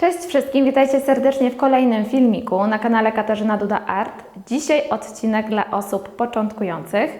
Cześć wszystkim, witajcie serdecznie w kolejnym filmiku na kanale Katarzyna Duda Art. Dzisiaj odcinek dla osób początkujących.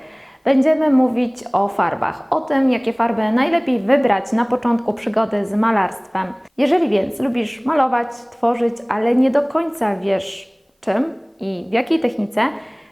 Będziemy mówić o farbach, o tym, jakie farby najlepiej wybrać na początku przygody z malarstwem. Jeżeli więc lubisz malować, tworzyć, ale nie do końca wiesz czym i w jakiej technice,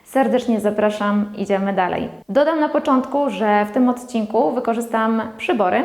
serdecznie zapraszam, idziemy dalej. Dodam na początku, że w tym odcinku wykorzystam przybory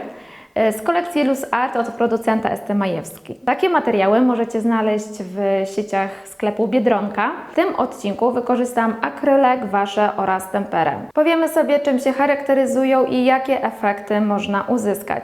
z kolekcji Luz Art od producenta Esty Majewski. Takie materiały możecie znaleźć w sieciach sklepu Biedronka. W tym odcinku wykorzystam akryle, gwasze oraz temperę. Powiemy sobie, czym się charakteryzują i jakie efekty można uzyskać.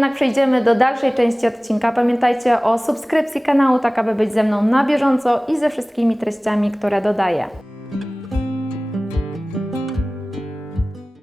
Jednak przejdziemy do dalszej części odcinka, pamiętajcie o subskrypcji kanału, tak aby być ze mną na bieżąco i ze wszystkimi treściami, które dodaję.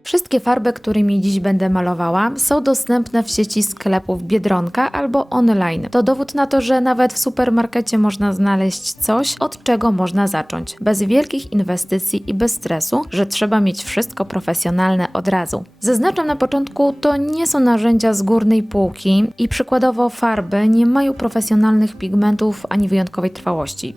Wszystkie farby, którymi dziś będę malowała, są dostępne w sieci sklepów Biedronka albo online. To dowód na to, że nawet w supermarkecie można znaleźć coś, od czego można zacząć. Bez wielkich inwestycji i bez stresu, że trzeba mieć wszystko profesjonalne od razu. Zaznaczam na początku, to nie są narzędzia z górnej półki i przykładowo farby nie mają profesjonalnych pigmentów ani wyjątkowej trwałości.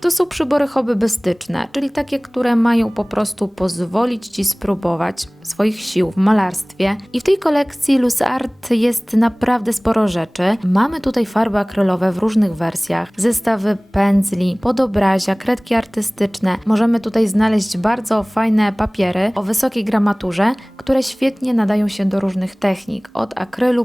To są przybory hobbystyczne, czyli takie, które mają po prostu pozwolić Ci spróbować swoich sił w malarstwie. I w tej kolekcji Luz Art jest naprawdę sporo rzeczy. Mamy tutaj farby akrylowe w różnych wersjach, zestawy pędzli, podobrazia, kredki artystyczne. Możemy tutaj znaleźć bardzo fajne papiery o wysokiej gramaturze, które świetnie nadają się do różnych technik, od akrylu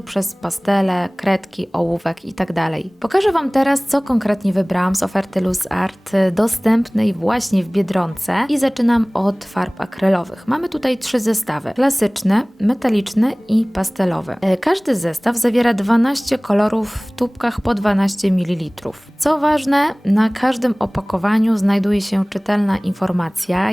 przez pastele, kredki, ołówek itd. Pokażę Wam teraz, co konkretnie wybrałam z oferty Luz Art dostępnej właśnie w Biedronce i zaczynam od farb akrylowych. Mamy tutaj trzy zestawy. Klasyczny, metaliczny i pastelowy. E, Każdy zestaw zawiera 12 kolorów w tubkach po 12 ml. Co ważne, na każdym opakowaniu znajduje się czytelna informacja,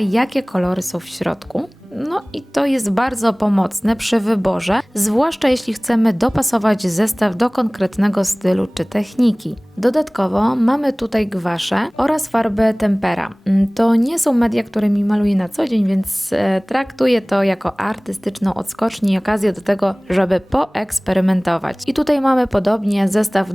jakie kolory są w środku. No i to jest bardzo pomocne przy wyborze, zwłaszcza jeśli chcemy dopasować zestaw do konkretnego stylu czy techniki. Dodatkowo mamy tutaj gwasze oraz farbę tempera. Mm, To nie są media, którymi maluję na co dzień, więc e, traktuję to jako artystyczną odskocznię i okazję do tego, żeby poeksperymentować. I tutaj mamy podobnie zestaw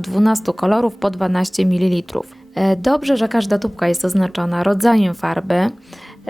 12 kolorów po 12 ml. E, Dobrze, że każda tubka jest oznaczona rodzajem farby,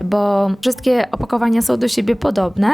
bo wszystkie opakowania są do siebie podobne.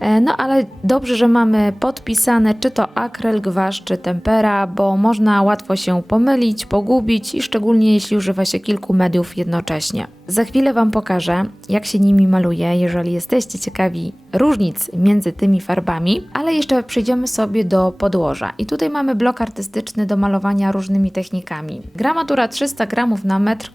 E, No ale dobrze, że mamy podpisane czy to akryl, gwasz czy tempera, bo można łatwo się pomylić, pogubić i szczególnie jeśli używa się kilku mediów jednocześnie. Za chwilę Wam pokażę, jak się nimi maluje, jeżeli jesteście ciekawi różnic między tymi farbami, ale jeszcze przejdziemy sobie do podłoża. I tutaj mamy blok artystyczny do malowania różnymi technikami. Gramatura 300 gramów na metr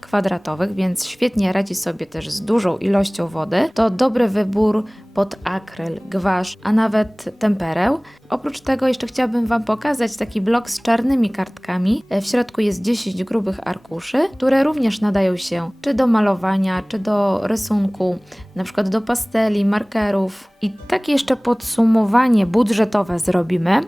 kwadratowy, więc świetnie radzi sobie też z dużą ilością wody. To dobry wybór pod akryl, gwasz, a nawet temperę. Oprócz tego jeszcze chciałabym Wam pokazać taki blok z czarnymi kartkami. W środku jest 10 grubych arkuszy, które również nadają się czy do malowania, czy do rysunku, na przykład do pasteli, markerów. I takie jeszcze podsumowanie budżetowe zrobimy.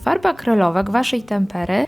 Farby akrylowe waszej tempery e,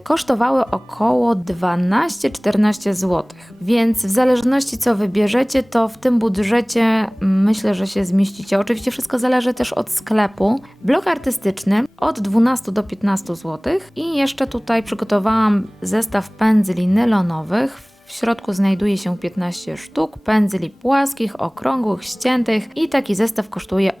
kosztowały około 12-14 zł. Więc w zależności co wybierzecie, to w tym budżecie mm, myślę, że się zmieścicie. Oczywiście wszystko zależy też od sklepu. Blok artystyczny od 12 do 15 zł. I jeszcze tutaj przygotowałam zestaw pędzli nylonowych. W środku znajduje się 15 sztuk pędzli płaskich, okrągłych, ściętych i taki zestaw kosztuje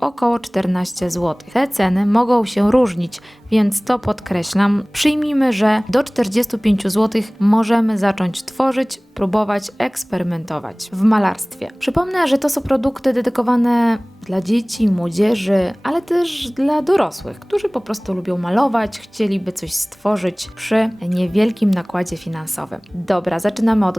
około 14 zł. Te ceny mogą się różnić, więc to podkreślam. Przyjmijmy, że do 45 zł możemy zacząć tworzyć, próbować, eksperymentować w malarstwie. Przypomnę, że to są produkty dedykowane dla dzieci, młodzieży, ale też dla dorosłych, którzy po prostu lubią malować, chcieliby coś stworzyć przy niewielkim nakładzie finansowym. Dobra, zaczynamy od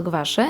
gwaszy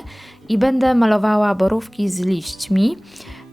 i będę malowała borówki z liśćmi.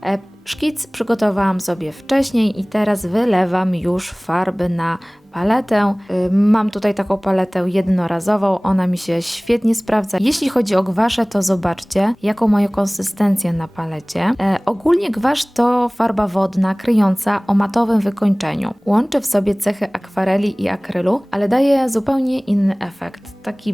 E, Szkic przygotowałam sobie wcześniej i teraz wylewam już farby na paletę. Y, Mam tutaj taką paletę jednorazową, ona mi się świetnie sprawdza. Jeśli chodzi o gwasze, to zobaczcie, jaką mają konsystencję na palecie. E, ogólnie gwasz to farba wodna, kryjąca o matowym wykończeniu. Łączy w sobie cechy akwareli i akrylu, ale daje zupełnie inny efekt, taki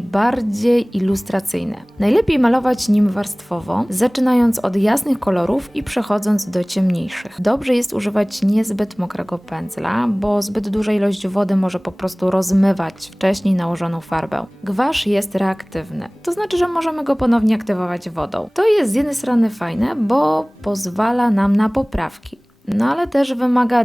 bardziej ilustracyjny. Najlepiej malować nim warstwowo, zaczynając od jasnych kolorów i przechodząc do ciemniejszych. Dobrze jest używać niezbyt mokrego pędzla, bo zbyt duża ilość wody może po prostu rozmywać wcześniej nałożoną farbę. Gwasz jest reaktywny, to znaczy, że możemy go ponownie aktywować wodą. To jest z jednej strony fajne, bo pozwala nam na poprawki. No ale też wymaga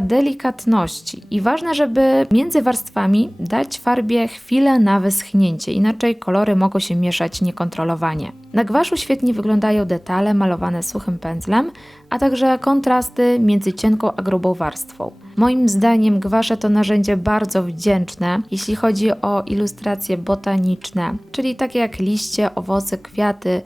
delikatności i ważne, żeby między warstwami dać farbie chwilę na wyschnięcie, inaczej kolory mogą się mieszać niekontrolowanie. Na gwaszu świetnie wyglądają detale malowane suchym pędzlem, a także kontrasty między cienką a grubą warstwą. Moim zdaniem gwasze to narzędzie bardzo wdzięczne, jeśli chodzi o ilustracje botaniczne, czyli takie jak liście, owoce, kwiaty,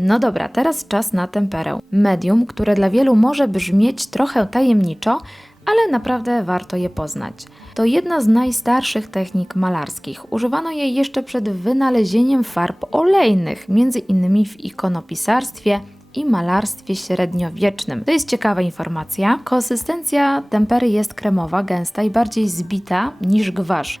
No dobra, teraz czas na temperę. Medium, które dla wielu może brzmieć trochę tajemniczo, ale naprawdę warto je poznać. To jedna z najstarszych technik malarskich. Używano jej jeszcze przed wynalezieniem farb olejnych, między innymi w ikonopisarstwie i malarstwie średniowiecznym. To jest ciekawa informacja. Konsystencja tempery jest kremowa, gęsta i bardziej zbita niż gwasz.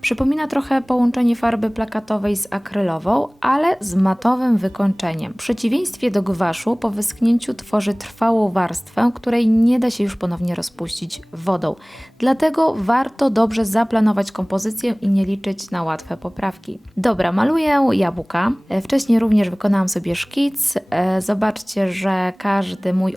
Przypomina trochę połączenie farby plakatowej z akrylową, ale z matowym wykończeniem. W przeciwieństwie do gwaszu, po wyschnięciu tworzy trwałą warstwę, której nie da się już ponownie rozpuścić wodą. Dlatego warto dobrze zaplanować kompozycję i nie liczyć na łatwe poprawki. Dobra, maluję jabłka. E, Wcześniej również wykonałam sobie szkic. E, Zobaczcie, że każdy mój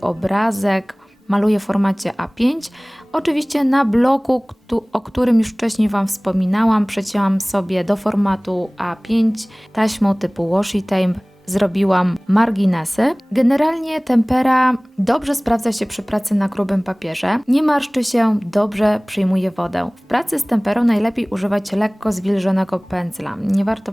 obrazek maluję w formacie A5. Oczywiście na bloku, o którym już wcześniej Wam wspominałam, przecięłam sobie do formatu A5 taśmą typu washi tape zrobiłam marginesy. Generalnie tempera dobrze sprawdza się przy pracy na grubym papierze, nie marszczy się, dobrze przyjmuje wodę. W pracy z temperą najlepiej używać lekko zwilżonego pędzla. Nie warto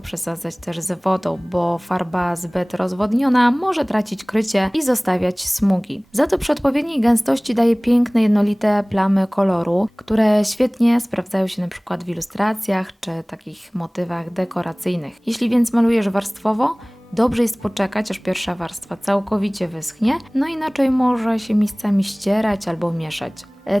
przesadzać też z wodą, bo farba zbyt rozwodniona może tracić krycie i zostawiać smugi. Za to przy odpowiedniej gęstości daje piękne, jednolite plamy koloru, które świetnie sprawdzają się przykład w ilustracjach czy takich motywach dekoracyjnych. Jeśli więc malujesz warstwowo, Dobrze jest poczekać, aż pierwsza warstwa całkowicie wyschnie, no inaczej może się miejscami ścierać albo mieszać. E,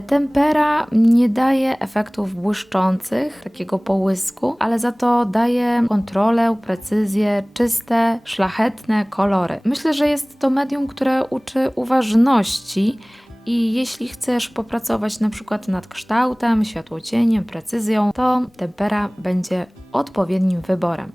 Tempera nie daje efektów błyszczących, takiego połysku, ale za to daje kontrolę, precyzję, czyste, szlachetne kolory. Myślę, że jest to medium, które uczy uważności i jeśli chcesz popracować na przykład nad kształtem, światłocieniem, precyzją, to tempera będzie odpowiednim wyborem.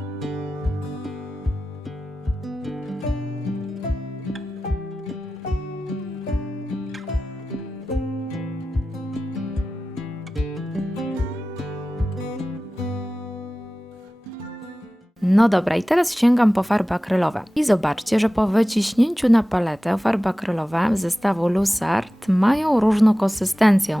No dobra, i teraz sięgam po farby akrylowe. I zobaczcie, że po wyciśnięciu na paletę farby akrylowe z zestawu Lusart mają różną konsystencję.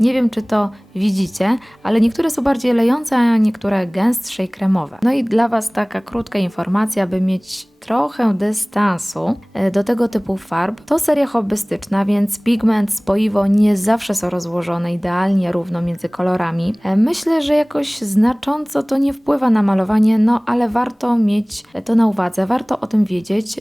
Nie wiem, czy to widzicie, ale niektóre są bardziej lejące, a niektóre gęstsze i kremowe. No i dla Was taka krótka informacja, by mieć trochę dystansu e, do tego typu farb. To seria hobbystyczna, więc pigment, spoiwo nie zawsze są rozłożone idealnie równo między kolorami. E, Myślę, że jakoś znacząco to nie wpływa na malowanie, no ale warto mieć to na uwadze, warto o tym wiedzieć.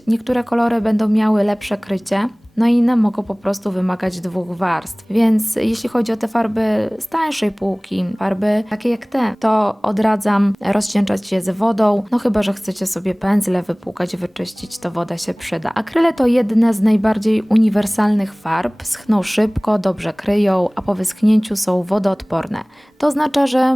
Niektóre kolory będą miały lepsze krycie, no inne mogą po prostu wymagać dwóch warstw. Więc jeśli chodzi o te farby z tańszej półki, farby takie jak te, to odradzam rozcieńczać je z wodą, no chyba, że chcecie sobie pędzle wypłukać, wyczyścić, to woda się przyda. Akryle to jedne z najbardziej uniwersalnych farb, schną szybko, dobrze kryją, a po wyschnięciu są wodoodporne. To oznacza, że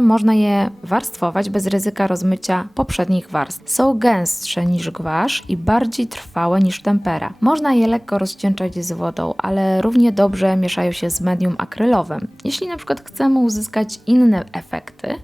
można je warstwować bez ryzyka rozmycia poprzednich warstw. Są gęstsze niż gwasz i bardziej trwałe niż tempera. Można je lekko rozcieńczać z wodą, ale równie dobrze mieszają się z medium akrylowym. Jeśli na przykład chcemy uzyskać inne efekty,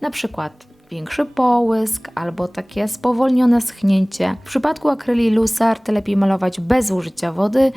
na przykład większy połysk albo takie spowolnione schnięcie. W przypadku akryli Lusart lepiej malować bez użycia wody,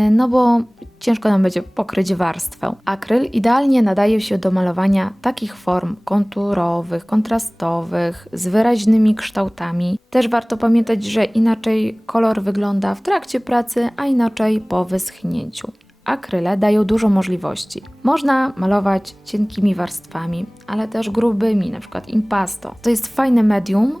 no bo ciężko nam będzie pokryć warstwę. Akryl idealnie nadaje się do malowania takich form konturowych, kontrastowych, z wyraźnymi kształtami. Też warto pamiętać, że inaczej kolor wygląda w trakcie pracy, a inaczej po wyschnięciu. Akryle dają dużo możliwości. Można malować cienkimi warstwami, ale też grubymi, na przykład impasto. To jest fajne medium,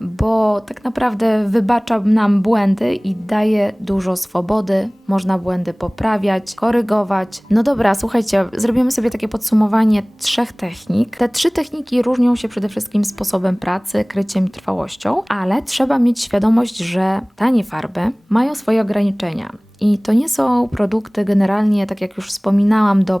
bo tak naprawdę wybacza nam błędy i daje dużo swobody. Można błędy poprawiać, korygować. No dobra, słuchajcie, zrobimy sobie takie podsumowanie trzech technik. Te trzy techniki różnią się przede wszystkim sposobem pracy, kryciem i trwałością, ale trzeba mieć świadomość, że tanie farby mają swoje ograniczenia. I to nie są produkty generalnie, tak jak już wspominałam, do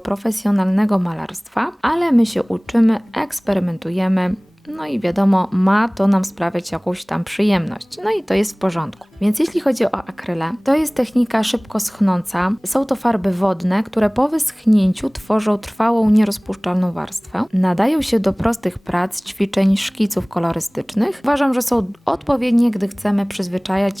profesjonalnego malarstwa, ale my się uczymy, eksperymentujemy. No i wiadomo, ma to nam sprawiać jakąś tam przyjemność. No i to jest w porządku. Więc jeśli chodzi o akryle, to jest technika szybko schnąca. Są to farby wodne, które po wyschnięciu tworzą trwałą, nierozpuszczalną warstwę. Nadają się do prostych prac, ćwiczeń, szkiców kolorystycznych. Uważam, że są odpowiednie, gdy chcemy przyzwyczajać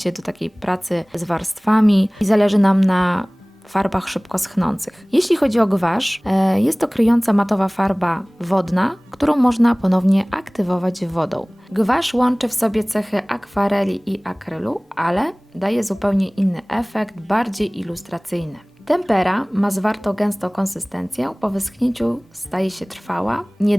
się do takiej pracy z warstwami i zależy nam na farbach szybko schnących. Jeśli chodzi o gwasz, e, jest to kryjąca matowa farba wodna, którą można ponownie aktywować wodą. Gwasz łączy w sobie cechy akwareli i akrylu, ale daje zupełnie inny efekt, bardziej ilustracyjny. Tempera ma zwarto gęstą konsystencję, po wyschnięciu staje się trwała, nie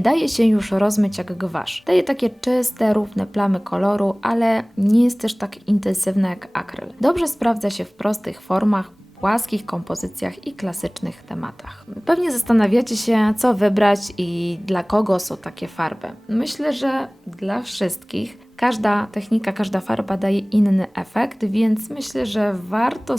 daje się już rozmyć jak gwasz. Daje takie czyste, równe plamy koloru, ale nie jest też tak intensywna jak akryl. Dobrze sprawdza się w prostych formach, płaskich kompozycjach i klasycznych tematach. Pewnie zastanawiacie się, co wybrać i dla kogo są takie farby. Myślę, że dla wszystkich. Każda technika, każda farba daje inny efekt, więc myślę, że warto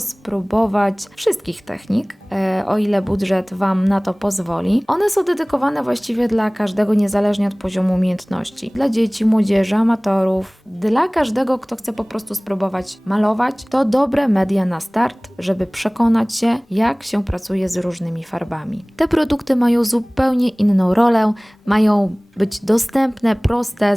spróbować wszystkich technik, e, o ile budżet Wam na to pozwoli. One są dedykowane właściwie dla każdego, niezależnie od poziomu umiejętności. Dla dzieci, młodzieży, amatorów, dla każdego, kto chce po prostu spróbować malować, to dobre media na start, żeby przekonać się, jak się pracuje z różnymi farbami. Te produkty mają zupełnie inną rolę, mają być dostępne, proste,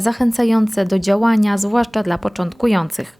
zachęcające do działania, zwłaszcza dla początkujących.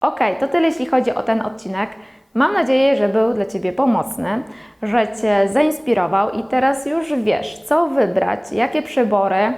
Ok, to tyle jeśli chodzi o ten odcinek. Mam nadzieję, że był dla Ciebie pomocny, że Cię zainspirował i teraz już wiesz, co wybrać, jakie przybory,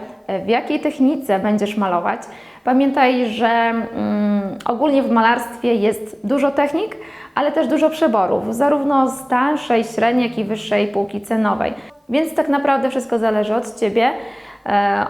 w jakiej technice będziesz malować. Pamiętaj, że mm, ogólnie w malarstwie jest dużo technik, ale też dużo przyborów, zarówno z tańszej, średniej, jak i wyższej półki cenowej. Więc tak naprawdę wszystko zależy od Ciebie e,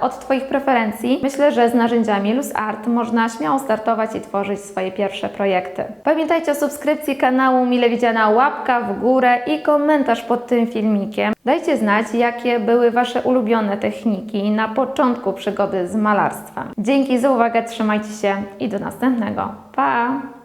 od Twoich preferencji. Myślę, że z narzędziami LuzArt można śmiało startować i tworzyć swoje pierwsze projekty. Pamiętajcie o subskrypcji kanału Mile Widziana łapka w górę i komentarz pod tym filmikiem. Dajcie znać, jakie były Wasze ulubione techniki na początku przygody z malarstwem. Dzięki za uwagę, trzymajcie się i do następnego. Pa!